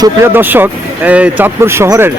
সুপ্রিয় দর্শক চাঁদপুর শহরের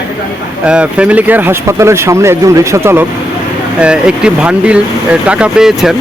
ফ্যামিলি কেয়ার হাসপাতালের সামনে একজন রিক্সা চালক একটি ভান্ডিল টাকা পেয়েছেন।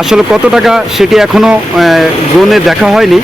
আসলে কত টাকা সেটি এখনও গুনে দেখা হয়নি।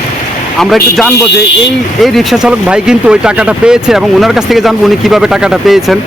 আমরা একটু জানব যে এই এই রিক্সা চালক ভাই কিন্তু ওই টাকাটা পেয়েছে এবং ওনার কাছ থেকে জানব উনি কীভাবে টাকাটা পেয়েছেন।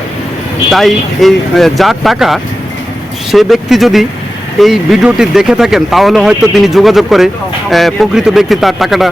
তাই এই যার টাকা সে ব্যক্তি যদি এই ভিডিওটি দেখে থাকেন তাহলে হয়তো তিনি যোগাযোগ করে প্রকৃত ব্যক্তি তার টাকাটা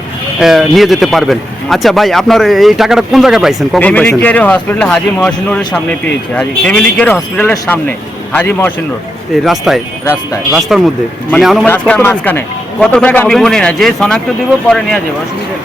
নিয়ে যেতে পারবেন। আচ্ছা ভাই আপনার এই টাকাটা কোন জায়গায় পাইছেন? কখন পাইছেন? কেয়ার হসপিটাল হাজি মহসিন রোডের সামনে পেয়েছে। হাজি ফ্যামিলি কেয়ার হসপিটালের সামনে হাজি মহসিন রোড। এই রাস্তায়? রাস্তায়। রাস্তার মধ্যে? মানে আনুমানিক কত মাঝখানে। কত টাকা আমি? গুনি না যে শনাক্ত দিব পরে নিয়ে যাব অসুবিধা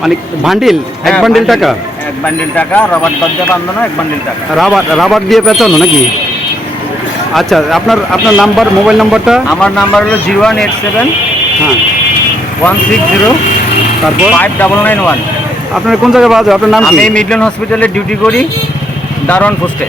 মানে ভান্ডিল এক হ্যাঁ, বান্ডিল টাকা? এক বান্ডিল টাকা রবার্ট দরজা বাঁধানো এক বান্ডিল টাকা। রাবার রাবার দিয়ে পেঁচানো নাকি? আচ্ছা আপনার আপনার নাম্বার মোবাইল নাম্বারটা? আমার নাম্বার হলো জিরো ওয়ান এইট সেভেন হ্যাঁ। ওয়ান সিক্স জিরো তারপর? Five double nine one. আপনার কোন জায়গায় পাওয়া যাবে আপনার নাম আমি মিডল্যান্ড হসপিটালে ডিউটি করি দারোয়ান পোস্টে।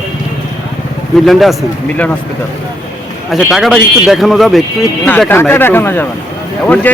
মিডল্যান্ডে আছেন? Midland hospital. আচ্ছা টাকাটা একটু দেখানো যাবে? একটু একটু দেখান দেখানো যাবে না।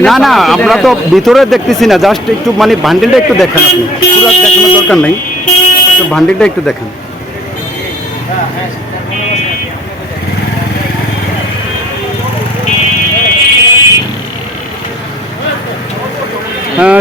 না না আমরা তো ভিতরে দেখতেছি না জাস্ট একটু মানে ভান্ডিলটা একটু দেখান আপনি। পুরো দেখানোর দরকার নেই। ভান্ডিলটা একটু দেখেন।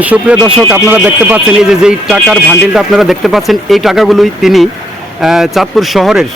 সুপ্রিয় দর্শক, আপনারা দেখতে পাচ্ছেন এই যে যেই টাকার ভান্ডিলটা আপনারা দেখতে পাচ্ছেন, এই টাকাগুলোই তিনি চাঁদপুর শহরের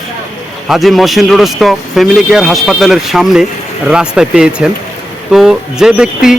হাজি মহসিন রোডস্থ ফ্যামিলি কেয়ার হাসপাতালের সামনে রাস্তায় পেয়েছেন। তো যে ব্যক্তি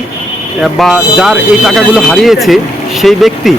বা যার এই টাকাগুলো হারিয়েছে, সেই ব্যক্তি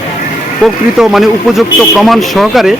প্রকৃত মানে উপযুক্ত প্রমাণ সহকারে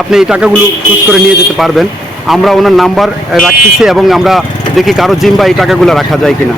আপনি এই টাকাগুলো খোঁজ করে নিয়ে যেতে পারবেন। আমরা ওনার নাম্বার রাখতেছি এবং আমরা দেখি কারও জিম্বা এই টাকাগুলো রাখা যায় কিনা।